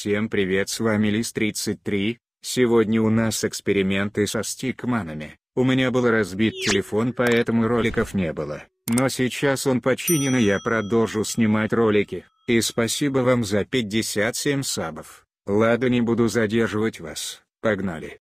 Всем привет с вами Лис 33, сегодня у нас эксперименты со стикманами. У меня был разбит телефон поэтому роликов не было, но сейчас он починен и я продолжу снимать ролики. И спасибо вам за 57 сабов. Ладно не буду задерживать вас, погнали.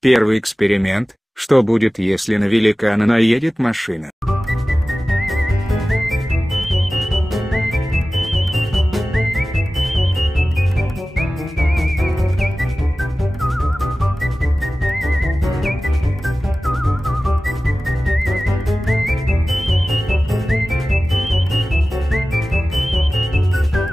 Первый эксперимент, что будет если на великана наедет машина?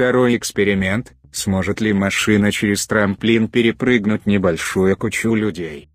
Второй эксперимент, сможет ли машина через трамплин перепрыгнуть небольшую кучу людей.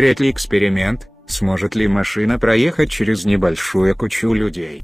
Третий эксперимент, сможет ли машина проехать через небольшую кучу людей.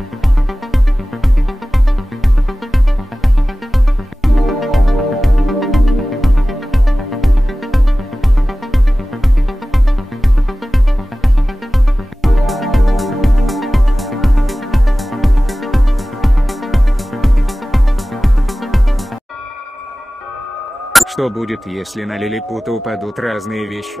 Что будет если на лилипута упадут разные вещи?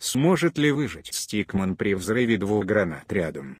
Сможет ли выжить Стикман при взрыве двух гранат рядом?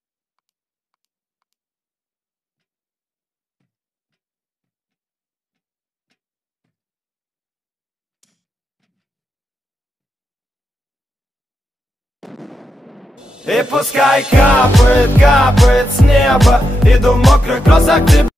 И пускай капает, капает с неба Иду мокрых кроссах тебе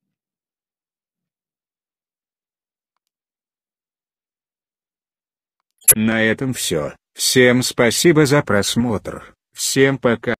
На этом все. Всем спасибо за просмотр. Всем пока.